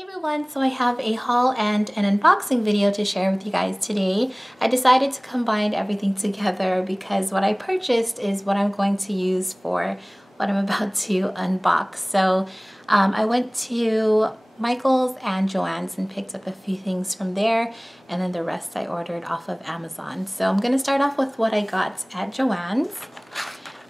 Hey everyone, so I have a haul and an unboxing video to share with you guys today. I decided to combine everything together because what I purchased is what I'm going to use for what I'm about to unbox. So um, I went to Michael's and Joann's and picked up a few things from there and then the rest I ordered off of Amazon. So I'm going to start off with what I got at Joann's.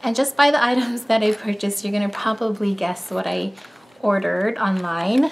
And just by the items that I purchased, you're going to probably guess what I ordered online.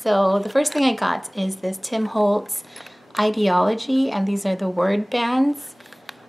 So the first thing I got is this Tim Holtz Ideology, and these are the word bands.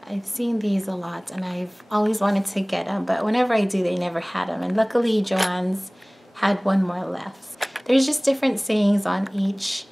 I've seen these a lot, and I've always wanted to get them, but whenever I do, they never had them. And luckily, Joann's had one more left. There's just different sayings on each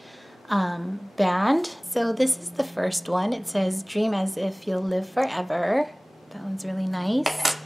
um, band. So this is the first one. It says, dream as if you'll live forever. That one's really nice.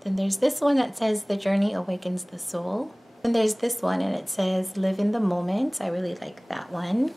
Then there's this one that says, the journey awakens the soul. And there's this one and it says live in the moment. I really like that one.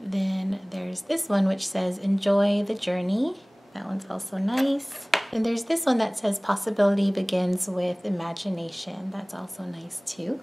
Then there's this one which says enjoy the journey. That one's also nice. And there's this one that says possibility begins with imagination. That's also nice too.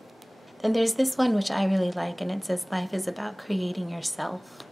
Then there's this one which I really like and it says life is about creating yourself.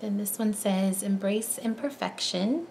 Then this one says embrace imperfection.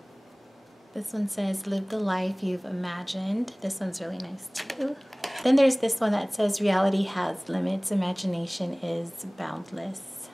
This one says live the life you've imagined. This one's really nice too. Then there's this one that says reality has limits, imagination is boundless.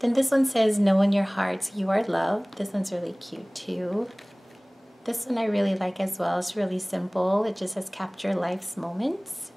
Then this one says know in your heart you are loved. This one's really cute too. This one I really like as well. It's really simple. It just says capture life's moments.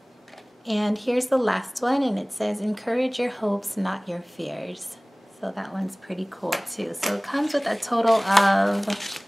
And here's the last one and it says encourage your hopes, not your fears. So that one's pretty cool too. So it comes with a total of,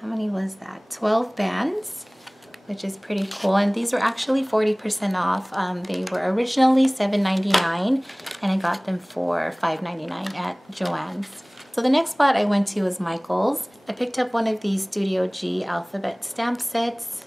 how many was that? 12 bands which is pretty cool. And these were actually 40% off. Um, they were originally $7.99 and I got them for $5.99 at Joann's. So the next spot I went to was Michael's. I picked up one of these Studio G alphabet stamp sets,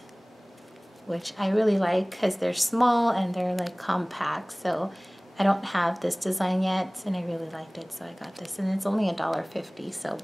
which I really like because they're small and they're like compact. So I don't have this design yet and I really liked it. So I got this and it's only $1.50. So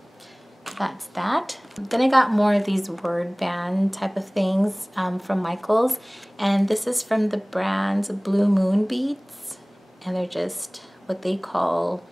that's that. Then I got more of these word band type of things um, from Michaels. And this is from the brand Blue Moon Beads. And they're just what they call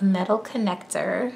a metal connector.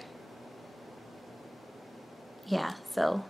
Yeah, so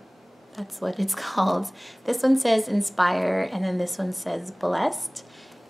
that's what it's called. This one says inspire and then this one says blessed.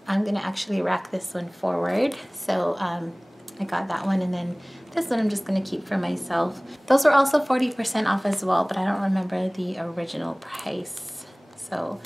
I'm gonna actually rack this one forward. So um, I got that one and then this one I'm just to keep for myself. Those were also 40% off as well, but I don't remember the original price. So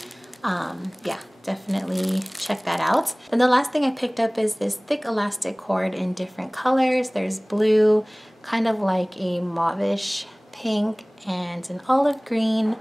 um, yeah, definitely check that out. And the last thing I picked up is this thick elastic cord in different colors. There's blue, kind of like a mauvish pink, and an olive green,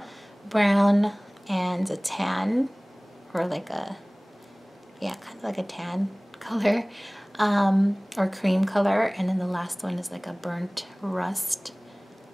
brown, and a tan, or like a, yeah, kind of like a tan color um, or cream color and then the last one is like a burnt rust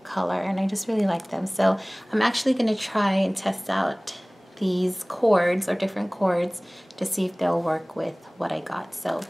color and I just really like them. So I'm actually going to try and test out these cords or different cords to see if they'll work with what I got. So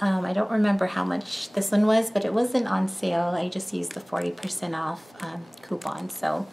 um, I don't remember how much this one was but it wasn't on sale. I just used the 40% off um, coupon. So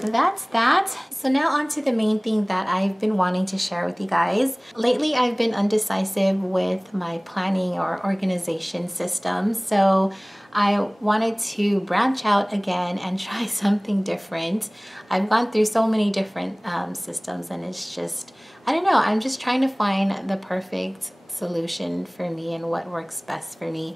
that's that. So now on to the main thing that I've been wanting to share with you guys. Lately, I've been undecisive with my planning or organization system. So I wanted to branch out again and try something different. I've gone through so many different um, systems and it's just, I don't know, I'm just trying to find the perfect solution for me and what works best for me.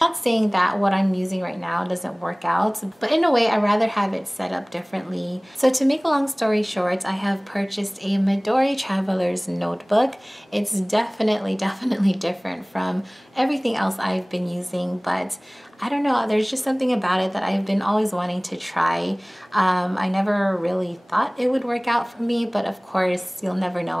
Not saying that what I'm using right now doesn't work out, but in a way, I rather have it set up differently. So to make a long story short, I have purchased a Midori Traveler's Notebook. It's definitely, definitely different from everything else I've been using, but I don't know, there's just something about it that I've been always wanting to try. Um, I never really thought it would work out for me, but of course, you'll never know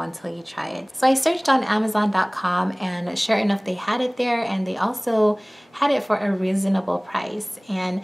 until you try it. So I searched on Amazon.com and sure enough, they had it there and they also had it for a reasonable price. And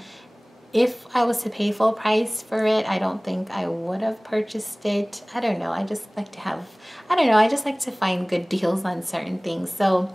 if I was to pay full price for it, I don't think I would have purchased it. I don't know. I just like to have, I don't know, I just like to find good deals on certain things. So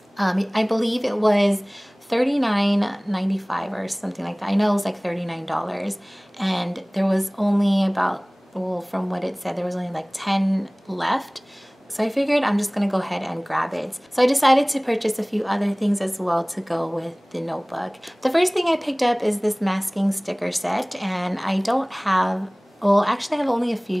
um, I believe it was $39.95 or something like that. I know it was like $39 and there was only about, well, from what it said, there was only like 10 left. So I figured I'm just gonna go ahead and grab it. So I decided to purchase a few other things as well to go with the notebook. The first thing I picked up is this masking sticker set and I don't have, well actually I have only a few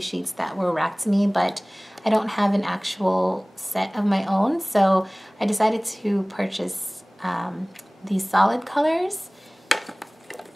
sheets that were racked to me but I don't have an actual set of my own. So I decided to purchase um, these solid colors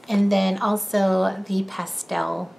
and then also the pastel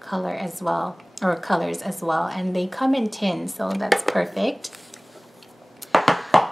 color as well or colors as well and they come in tin so that's perfect.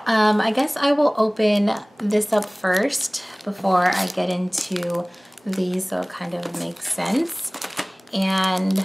Um, I guess I will open this up first before I get into these so it kind of makes sense. And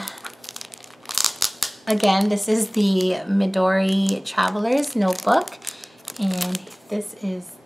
again this is the Midori Traveler's Notebook and this is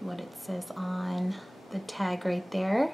what it says on the tag right there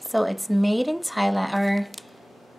so it's made in Thailand or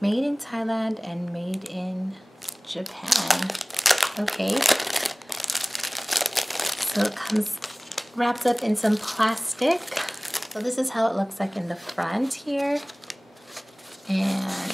made in Thailand and made in Japan. Okay. So it comes wrapped up in some plastic. So this is how it looks like in the front here. And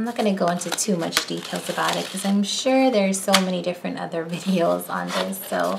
I'm not going to go into too much details about it because I'm sure there's so many different other videos on this. So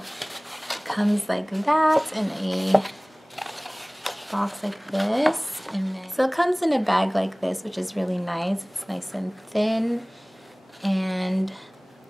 it comes like that in a box like this. And then, so it comes in a bag like this, which is really nice. It's nice and thin. And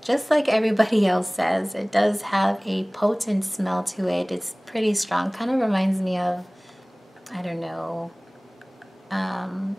just like everybody else says, it does have a potent smell to it. It's pretty strong. Kind of reminds me of, I don't know, um,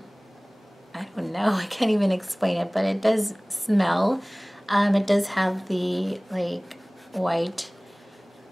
don't know. I can't even explain it, but it does smell. Um, it does have the like white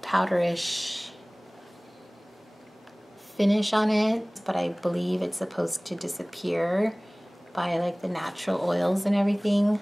powderish finish on it, but I believe it's supposed to disappear by like the natural oils and everything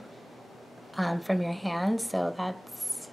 um, from your hands. So that's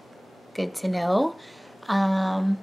good to know. Um,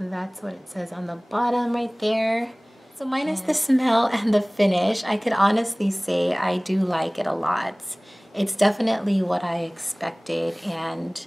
that's what it says on the bottom right there. So minus the smell and the finish, I could honestly say I do like it a lot. It's definitely what I expected and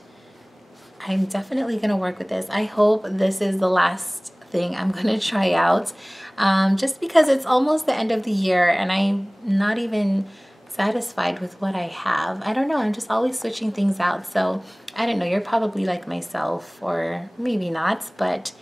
I'm definitely going to work with this. I hope this is the last thing I'm going to try out um, just because it's almost the end of the year and I'm not even satisfied with what I have. I don't know, I'm just always switching things out. So I don't know, you're probably like myself or maybe not, but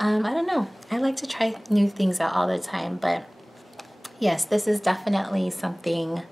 um, I don't know. I like to try new things out all the time, but yes, this is definitely something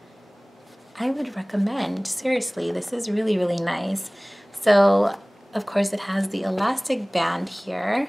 I would recommend. Seriously, this is really, really nice. So of course it has the elastic band here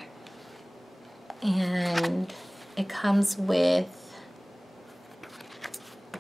and it comes with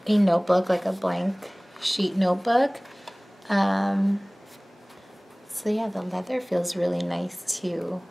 a notebook like a blank sheet notebook um, so yeah the leather feels really nice too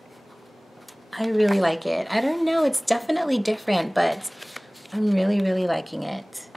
I really like it I don't know it's definitely different but I'm really really liking it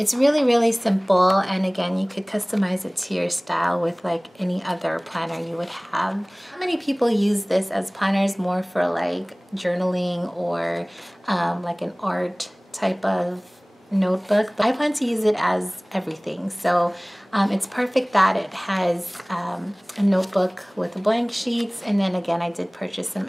it's really, really simple. And again, you could customize it to your style with like any other planner you would have. How many people use this as planners more for like journaling or um, like an art type of notebook? But I plan to use it as everything. So um, it's perfect that it has um, a notebook with blank sheets. And then again, I did purchase some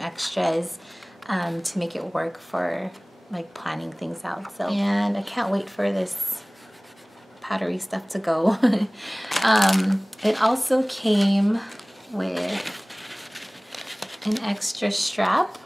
extras um, to make it work for like planning things out. So, and I can't wait for this powdery stuff to go. um, it also came with an extra strap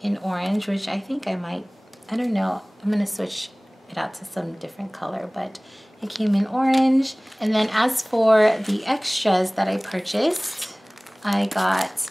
in orange, which I think I might, I don't know, I'm to switch it out to some different color, but it came in orange. And then as for the extras that I purchased, I got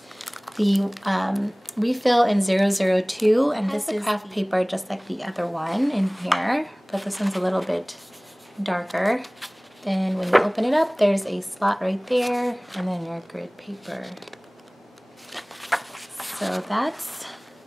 the um, refill in 002, and this is craft paper just like the other one in here, but this one's a little bit darker. Then when you open it up, there's a slot right there and then your grid paper. So that's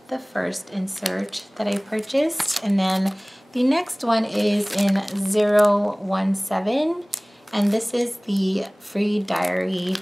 the first insert that I purchased. And then the next one is in 017 and this is the free diary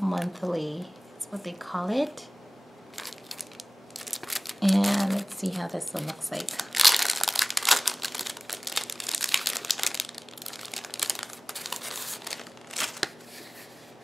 monthly. That's what they call it. And let's see how this one looks like.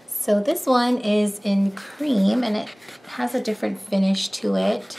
So this one is in cream and it has a different finish to it.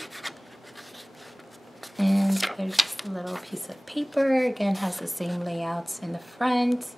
And there's just a little piece of paper. Again, has the same layouts in the front.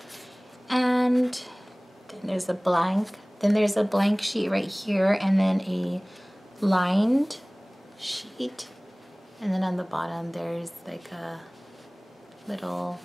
And then there's a blank. Then there's a blank sheet right here and then a lined sheet. And then on the bottom, there's like a little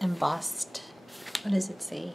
embossed, what does it say?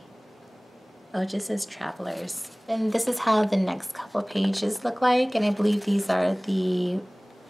Oh, it just says travelers. And this is how the next couple pages look like. And I believe these are the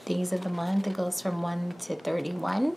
days of the month. It goes from 1 to 31.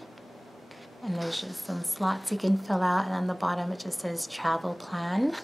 And there's just some slots you can fill out. And on the bottom, it just says travel plan.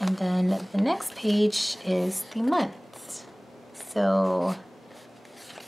And then the next page is the month. So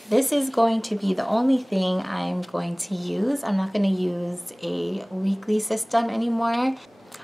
this is going to be the only thing I'm going to use. I'm not going to use a weekly system anymore.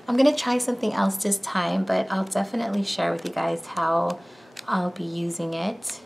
I'm going to try something else this time, but I'll definitely share with you guys how I'll be using it.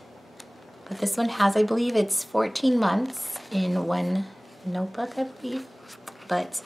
But this one has, I believe it's 14 months in one notebook, I believe. But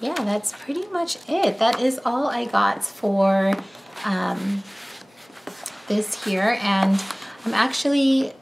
yeah, that's pretty much it. That is all I got for um, this here. And I'm actually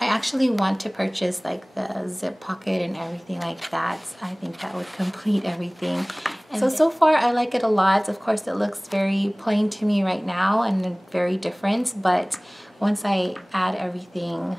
I actually want to purchase like the zip pocket and everything like that. I think that would complete everything. And so, so far I like it a lot. Of course, it looks very plain to me right now and very different, but once I add everything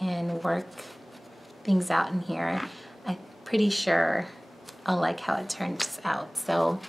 and work things out in here, I'm pretty sure I'll like how it turns out. So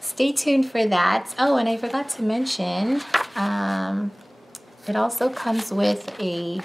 stay tuned for that. Oh, and I forgot to mention, um, it also comes with a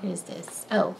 what is this? Oh,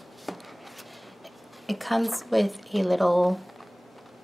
it comes with a little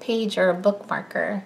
page or a bookmarker.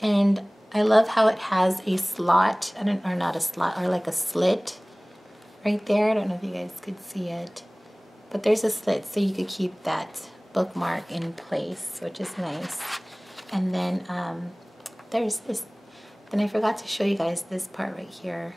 And I love how it has a slot, or not a slot, or like a slit right there. I don't know if you guys could see it. But there's a slit so you could keep that bookmark in place, which is nice. And then um, there's this, then I forgot to show you guys this part right here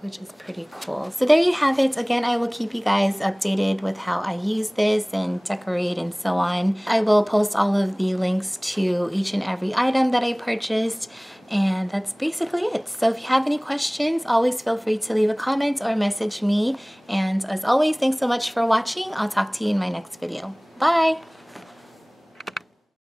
which is pretty cool. So there you have it. Again, I will keep you guys updated with how I use this and decorate and so on. I will post all of the links to each and every item that I purchased and that's basically it. So if you have any questions, always feel free to leave a comment or message me. And as always, thanks so much for watching. I'll talk to you in my next video. Bye!